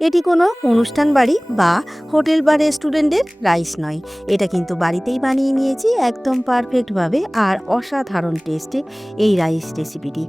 এটি কোনো অনুষ্ঠান বাড়ি বা হোটেল বা রেস্টুরেন্টের রাইস নয়। এটা কিন্তু বাড়িতেই বানিয়ে নিয়েছি একদম পারফেক্টভাবে আর অসাধারণ টেস্টে এই রাইস রেসিপিটি।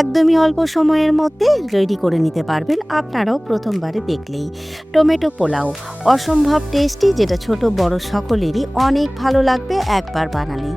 একদমই অল্প সময়ের মধ্যে রেডি করে নিতে পারবেন আপনারাও প্রথমবারে দেখলেই। টমেটো পোলাও, অসম্ভব টেস্টি যেটা ছোট বড় সকলেরই অনেক ভালো লাগবে একবার বানালে।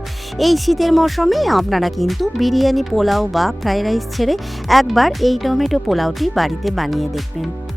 এই শীতের মৌসুমে আপনারা কিন্তু বিরিয়ানি পোলাও বা ফ্রাইড রাইস ছেড়ে একবার এই টমেটো পোলাওটি বাড়িতে বানিয়ে দেখবেন।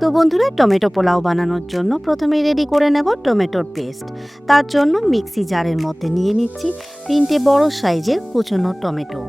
তো বন্ধুরা, টমেটো পোলাও বানানোর জন্য প্রথমে রেডি করে নেব টমেটোর পেস্ট তার জন্য মিক্সি জারের মধ্যে নিয়ে নিচ্ছি তিনটে বড় সাইজের কুচনো টমেটো।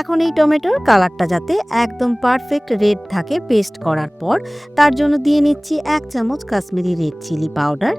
এখন এই টমেটোর কালারটা যাতে একদম পারফেক্ট রেড থাকে পেস্ট করার পর, তার জন্য দিয়ে নিচ্ছি এক চামচ কাশ্মীরি রেড চিলি পাউডার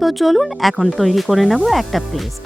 তো চলুন, এখন তৈরি করে নেব একটা পেস্ট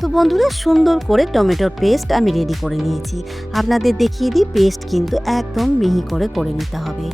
তো বন্ধুরা, সুন্দর করে টমেটোর পেস্ট আমি রেডি করে নিয়েছি। আপনাদের দেখিয়ে দিই, পেস্ট কিন্তু একদম মিহি করে করে নিতে হবে।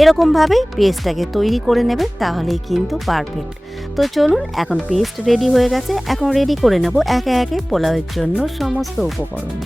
এরকমভাবেই পেস্টটাকে তৈরি করে নেবে তাহলেই কিন্তু পারফেক্ট তো চলুন, এখন পেস্ট রেডি হয়ে গেছে। এখন রেডি করে নেব একে একে পোলাওয়ের জন্য সমস্ত উপকরণ।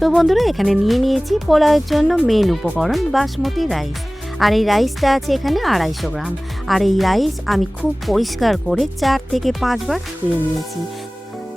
তো বন্ধুরা, এখানে নিয়ে নিয়েছি পোলাওয়ের জন্য মেন উপকরণ বাসমতি রাইস। আর এই রাইসটা আছে এখানে আড়াইশো গ্রাম। আর এই রাইস আমি খুব পরিষ্কার করে চার থেকে পাঁচবার ধুয়ে নিয়েছি।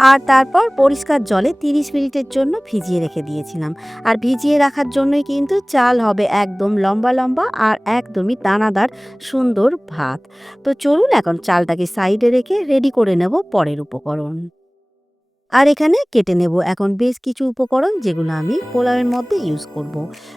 আর তারপর পরিষ্কার জলে তিরিশ মিনিটের জন্য ভিজিয়ে রেখে দিয়েছিলাম। আর ভিজিয়ে রাখার জন্যই কিন্তু চাল হবে একদম লম্বা লম্বা আর একদমই দানাদার, সুন্দর ভাত। তো চলুন এখন চালটাকে সাইডে রেখে রেডি করে নেব পরের উপকরণ। আর এখানে কেটে নেব এখন বেশ কিছু উপকরণ যেগুলো আমি পোলাওয়ের মধ্যে ইউজ করব।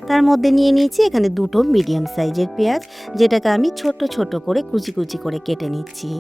তার মধ্যে নিয়ে নিয়েছি এখানে দুটো মিডিয়াম সাইজের পেঁয়াজ, যেটাকে আমি ছোট ছোট করে কুচি কুচি করে কেটে নিচ্ছি।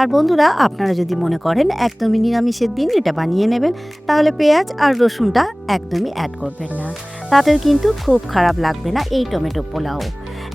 আর বন্ধুরা, আপনারা যদি মনে করেন একদমই নিরামিষের দিন, এটা বানিয়ে নেবেন, তাহলে পেঁয়াজ আর রসুনটা একদমই অ্যাড করবেন না। তাদের কিন্তু খুব খারাপ লাগবে না এই টমেটো পোলাও।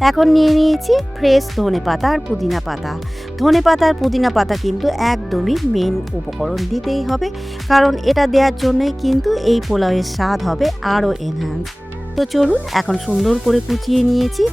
এখন নিয়ে নিয়েছি ফ্রেশ ধনে পাতা আর পুদিনা পাতা। ধনে পাতা আর পুদিনা পাতা কিন্তু একদমই মেন উপকরণ দিতেই হবে, কারণ এটা দেওয়ার জন্যই কিন্তু এই পোলাওয়ের স্বাদ হবে আরও এনহ্যান্স তো চলুন, এখন সুন্দর করে কুচিয়ে নিয়েছি।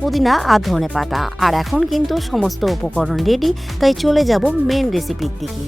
পুদিনা আর ধনে পাতা। আর এখন কিন্তু সমস্ত উপকরণ রেডি তাই চলে যাব মেন রেসিপির দিকে।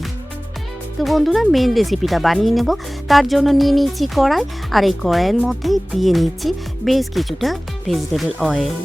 তো বন্ধুরা মেন রেসিপিটা বানিয়ে নেব। তার জন্য নিয়ে নিয়েছি কড়াই, আর এই কড়াইয়ের মধ্যেই দিয়ে নিচ্ছি বেশ কিছুটা ভেজিটেবল অয়েল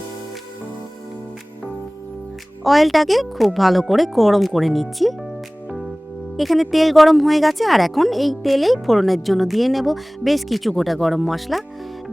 অয়েলটাকে খুব ভালো করে গরম করে নিচ্ছি। এখানে তেল গরম হয়ে গেছে, আর এখন এই তেলেই ফোড়নের জন্য দিয়ে নেব বেশ কিছু গোটা গরম মশলা।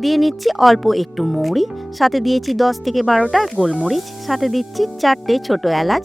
দিয়ে নিচ্ছি অল্প একটু মৌরি, সাথে দিয়েছি দশ থেকে বারোটা গোলমরিচ, সাথে দিচ্ছি চারটে ছোট এলাচ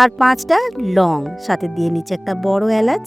আর পাঁচটা লং, সাথে দিয়ে নিচ্ছি একটা বড় এলাচ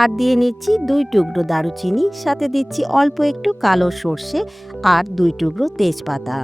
আর দিয়ে নিচ্ছি দুই টুকরো দারুচিনি, সাথে দিচ্ছি অল্প একটু কালো সর্ষে আর দুই টুকরো তেজপাতা।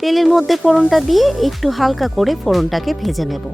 তেলের মধ্যে ফোড়নটা দিয়ে একটু হালকা করে ফোড়নটাকে ভেজে নেব,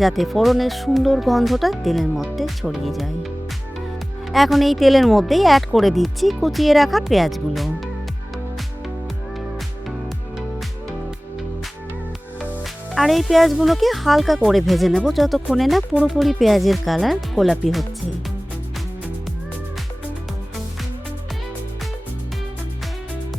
যাতে ফোড়নের সুন্দর গন্ধটা তেলের মধ্যে ছড়িয়ে যায়। এখন এই তেলের মধ্যেই অ্যাড করে দিচ্ছি কুচিয়ে রাখা পেঁয়াজগুলো। আর এই পেঁয়াজগুলোকে হালকা করে ভেজে নেব যতক্ষণে না পুরোপুরি পেঁয়াজের কালার গোলাপি হচ্ছে।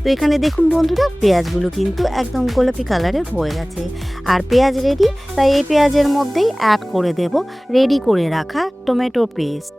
তো এখানে দেখুন বন্ধুরা, পেঁয়াজগুলো কিন্তু একদম গোলাপি কালারের হয়ে গেছে। আর পেঁয়াজ রেডি তাই এই পেঁয়াজের মধ্যেই অ্যাড করে দেব রেডি করে রাখা টমেটো পেস্ট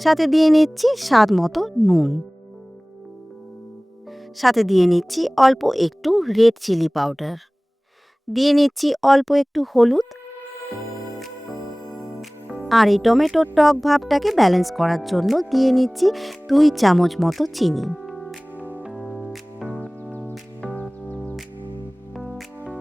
সাথে দিয়ে নিচ্ছি স্বাদ মতো নুন। সাথে দিয়ে নিচ্ছি অল্প একটু রেড চিলি পাউডার। দিয়ে নিচ্ছি অল্প একটু হলুদ। আর এই টমেটোর টক ভাবটাকে ব্যালেন্স করার জন্য দিয়ে নিচ্ছি দুই চামচ মতো চিনি।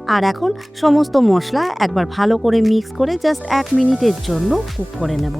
আর এখন সমস্ত মশলা একবার ভালো করে মিক্স করে জাস্ট এক মিনিটের জন্য কুক করে নেব।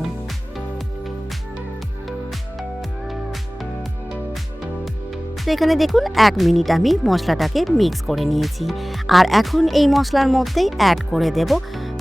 এখানে দেখুন, এক মিনিট আমি মশলাটাকে মিক্স করে নিয়েছি। আর এখন এই মশলার মধ্যেই অ্যাড করে দেব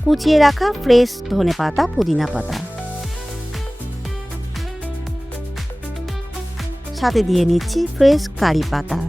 কুচিয়ে রাখা ফ্রেশ ধনে পাতা, পুদিনা পাতা। সাথে দিয়ে নিচ্ছি ফ্রেশ কারি পাতা।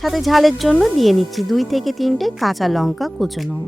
সাথে ঝালের জন্য দিয়ে নিচ্ছি দুই থেকে তিনটে কাঁচা লঙ্কা কুচনো।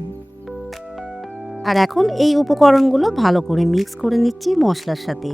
আর এখন এই উপকরণগুলো ভালো করে মিক্স করে নিচ্ছি মশলার সাথে।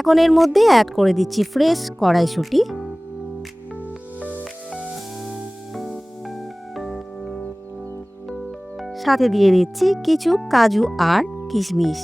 এখন এর মধ্যে অ্যাড করে দিচ্ছি ফ্রেশ কড়াইশুঁটি। সাথে দিয়ে নিচ্ছি কিছু কাজু আর কিশমিশ।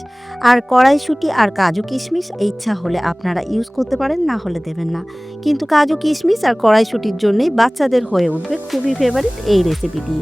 আর কড়াইশুঁটি আর কাজু কিশমিশ ইচ্ছা হলে আপনারা ইউজ করতে পারেন, না হলে দেবেন না। কিন্তু কাজু কিশমিশ আর কড়াইশুঁটির জন্যই বাচ্চাদের হয়ে উঠবে খুবই ফেভারিট এই রেসিপিটি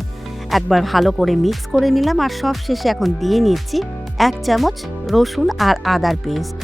একবার ভালো করে মিক্স করে নিলাম আর সব শেষে এখন দিয়ে নিচ্ছি এক চামচ রসুন আর আদার পেস্ট।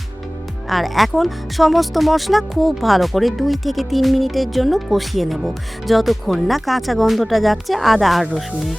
আর এখন সমস্ত মশলা খুব ভালো করে দুই থেকে তিন মিনিটের জন্য কষিয়ে নেব। যতক্ষণ না কাঁচা গন্ধটা যাচ্ছে আদা আর রসুনের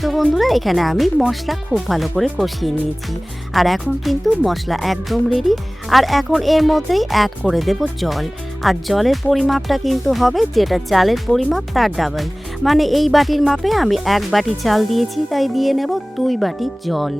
তো বন্ধুরা, এখানে আমি মশলা খুব ভালো করে কষিয়ে নিয়েছি। আর এখন কিন্তু মশলা একদম রেডি আর এখন এর মধ্যেই অ্যাড করে দেব জল। আর জলের পরিমাপটা কিন্তু হবে যেটা চালের পরিমাপ তার ডাবল। মানে এই বাটির মাপে আমি এক বাটি চাল দিয়েছি, তাই দিয়ে নেব দুই বাটি জল।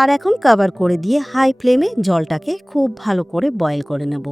আর এখন কভার করে দিয়ে হাই ফ্লেমে জলটাকে খুব ভালো করে বয়েল করে নেব।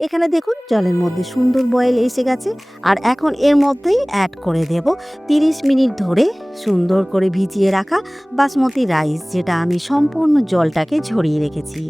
এখানে দেখুন, জলের মধ্যে সুন্দর বয়েল এসে গেছে। আর এখন এর মধ্যেই অ্যাড করে দেব 30 মিনিট ধরে সুন্দর করে ভিজিয়ে রাখা বাসমতি রাইস যেটা আমি সম্পূর্ণ জলটাকে ঝরিয়ে রেখেছি।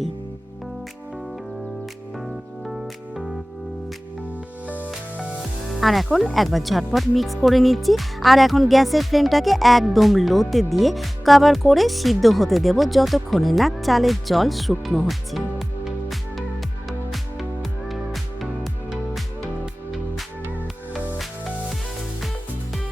আর এখন একবার ঝটপট মিক্স করে নিচ্ছি। আর এখন গ্যাসের ফ্লেমটাকে একদম লোতে দিয়ে কভার করে সিদ্ধ হতে দেব, যতক্ষণে না চালের জল শুকনো হচ্ছে।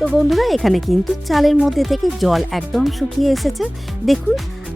তো বন্ধুরা, এখানে কিন্তু চালের মধ্যে থেকে জল একদম শুকিয়ে এসেছে। দেখুন,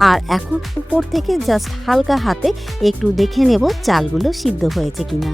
আর এখন উপর থেকে জাস্ট হালকা হাতে একটু দেখে নেব চালগুলো সিদ্ধ হয়েছে কিনা।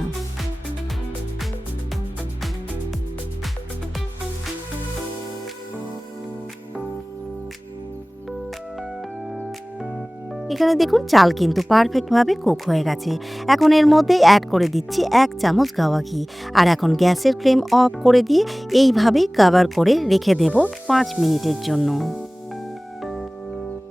এখানে দেখুন চাল কিন্তু পারফেক্টভাবে কুক হয়ে গেছে। এখন এর মধ্যে অ্যাড করে দিচ্ছি এক চামচ গাওয়া ঘি। আর এখন গ্যাসের ফ্লেম অফ করে দিয়ে এইভাবেই কাভার করে রেখে দেব পাঁচ মিনিটের জন্য।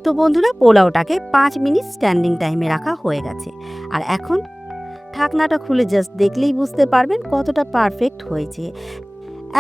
তো বন্ধুরা, পোলাওটাকে পাঁচ মিনিট স্ট্যান্ডিং টাইমে রাখা হয়ে গেছে। আর এখন ঢাকনাটা খুলে জাস্ট দেখলেই বুঝতে পারবেন কতটা পারফেক্ট হয়েছে।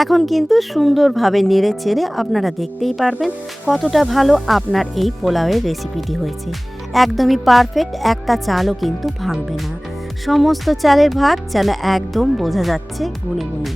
এখন কিন্তু সুন্দরভাবে নেড়ে চেড়ে আপনারা দেখতেই পারবেন কতটা ভালো আপনার এই পোলাওয়ের রেসিপিটি হয়েছে। একদমই পারফেক্ট একটা চালও কিন্তু ভাঙবে না। সমস্ত চালের ভাত যেন একদম বোঝা যাচ্ছে গুনে গুনে।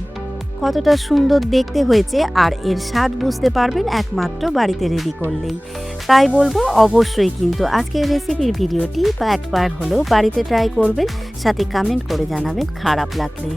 কতটা সুন্দর দেখতে হয়েছে আর এর স্বাদ বুঝতে পারবেন একমাত্র বাড়িতে রেডি করলেই। তাই বলব, অবশ্যই কিন্তু আজকের রেসিপির ভিডিওটি বা একবার হলেও বাড়িতে ট্রাই করবেন, সাথে কমেন্ট করে জানাবেন খারাপ লাগলে।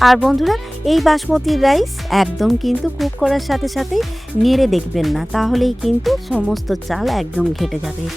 আর বন্ধুরা, এই বাসমতি রাইস একদম কিন্তু কুক করার সাথে সাথে নেড়ে দেখবেন না, তাহলেই কিন্তু সমস্ত চাল একদম ঘেটে যাবে।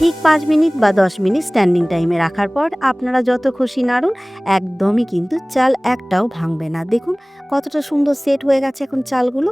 ঠিক পাঁচ মিনিট বা দশ মিনিট স্ট্যান্ডিং টাইমে রাখার পর আপনারা যত খুশি নাড়ুন, একদমই কিন্তু চাল একটাও ভাঙবে না। দেখুন, কতটা সুন্দর সেট হয়ে গেছে এখন চালগুলো।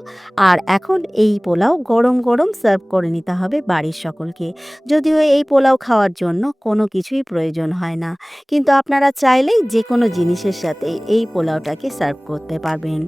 আর এখন এই পোলাও গরম গরম সার্ভ করে নিতে হবে বাড়ির সকলকে। যদিও এই পোলাও খাওয়ার জন্য কোনো কিছুই প্রয়োজন হয় না। কিন্তু আপনারা চাইলেই যে কোনো জিনিসের সাথে এই পোলাওটাকে সার্ভ করতে পারবেন।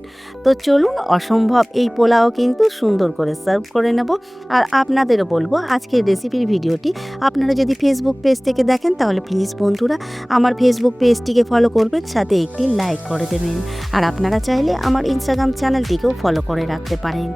তো চলুন, অসম্ভব এই পোলাও কিন্তু সুন্দর করে সার্ভ করে নেব। আর আপনাদেরও বলব, আজকের রেসিপির ভিডিওটি আপনারা যদি ফেসবুক পেজ থেকে দেখেন, তাহলে প্লিজ বন্ধুরা, আমার ফেসবুক পেজটিকে ফলো করবেন, সাথে একটি লাইক করে দেবেন। আর আপনারা চাইলে আমার ইনস্টাগ্রাম চ্যানেলটিকেও ফলো করে রাখতে পারেন।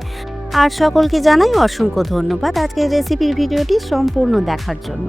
আর সকলকে জানাই অসংখ্য ধন্যবাদ আজকের রেসিপির ভিডিওটি সম্পূর্ণ দেখার জন্য।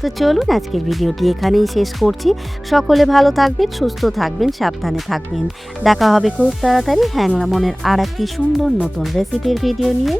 তো চলুন আজকের ভিডিওটি এখানেই শেষ করছি। সকলে ভালো থাকবেন, সুস্থ থাকবেন, সাবধানে থাকবেন। দেখা হবে খুব তাড়াতাড়ি। হ্যাংলা মনের আর একটি সুন্দর নতুন রেসিপির ভিডিও নিয়ে।